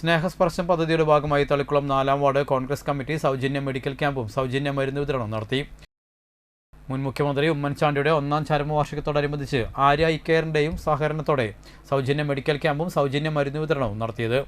സ്നേഹസ്പർശം പദ്ധതിയുടെ ഭാഗമായി തളിക്കുളം നാലാം വാർഡ് കോൺഗ്രസ് കമ്മിറ്റി സൗജന്യ മെഡിക്കൽ ക്യാമ്പും സൗജന്യ മരുന്ന് വിതരണം നടത്തി. മുൻ മുഖ്യമന്ത്രി ഉമ്മൻചാണ്ടിയുടെ ഒന്നാം ചരമവാർഷികത്തോടനുബന്ധിച്ച് ആര്യ ഐ സഹകരണത്തോടെ സൗജന്യ മെഡിക്കൽ ക്യാമ്പും സൗജന്യ മരുന്ന് വിതരണവും നടത്തിയത്.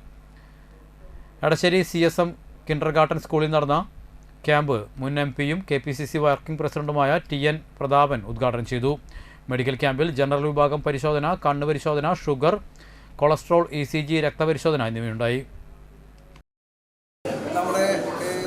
Edassery C S M kindergarten സ്കൂളിൽ നടന്ന ക്യാമ്പ് മുൻ എം പിയും K P C C working പ്രസിഡന്റുമായ ടി എൻ പ്രതാപൻ ഉദ്ഘാടനം ചെയ്തു. മെഡിക്കൽ ക്യാമ്പിൽ ജനറൽ വിഭാഗം പരിശോധന കണ്ണ് പരിശോധന sugar cholesterol E C G രക്തപരിശോധന എന്നിവയുണ്ടായി. നമ്മുടെ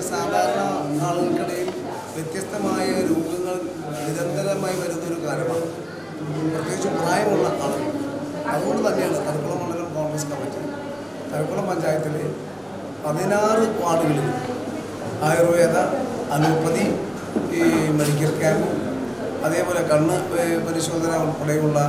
സാധാരണ ആളുകൾക്കിടയിൽ വ്യത്യസ്തമായ രോഗങ്ങൾ നിരന്തരമായി വരുന്നൊരു കാലമാണ്. പ്രത്യേകിച്ച് പ്രായമുള്ള ആളുകൾ. അതുകൊണ്ട് തന്നെയാണ് തലക്കുളം മണ്ഡലം കോൺഗ്രസ് കമ്മിറ്റി തലക്കുളം പഞ്ചായത്തിലെ പതിനാറ് വാർഡുകളിൽ ആയുർവേദ അലോപ്പതി ഈ മെഡിക്കൽ ക്യാമ്പ് അതേപോലെ കണ്ണ് പരിശോധന ഉൾപ്പെടെയുള്ള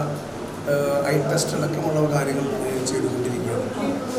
ഐ ടെസ്റ്റ് അടക്കമുള്ള കാര്യങ്ങൾ ചെയ്തുകൊണ്ടിരിക്കുകയാണ്.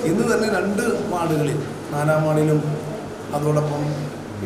ഇന്ന് തന്നെ രണ്ട് വാർഡുകളിൽ നാലാം വാർഡിലും അതോടൊപ്പം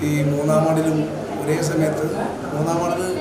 ഈ മൂന്നാം വാർഡിലും ഒരേ സമയത്ത് മൂന്നാം വാർഡിൽ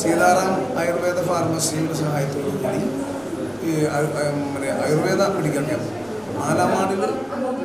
സീതാറാം ആയുർവേദ ഫാർമസിയുടെ സഹായത്തോടു കൂടി ആയുർവേദ മെഡിക്കൽ ക്യാമ്പ്. നാലാം വാർഡിൽ